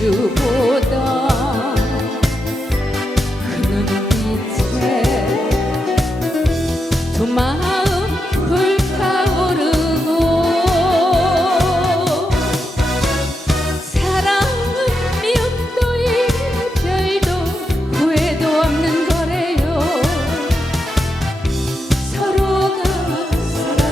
şu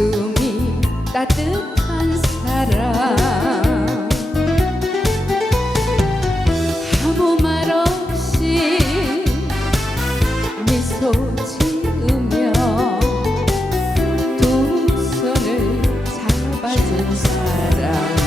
가슴이 따뜻한 사람 아무 말 없이 미소 지으며 두 손을 잡아준 사람